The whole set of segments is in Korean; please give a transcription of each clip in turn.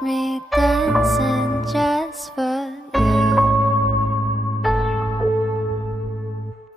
Me dancing just for you.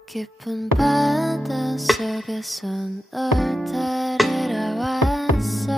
깊은 바다 속에서 널 데리러 왔어.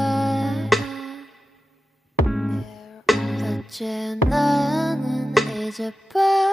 어째 나는 이제 버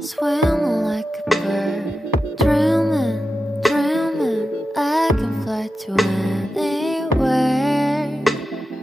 swimming like a bird. Dreaming, dreaming, I can fly to anywhere.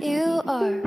You are.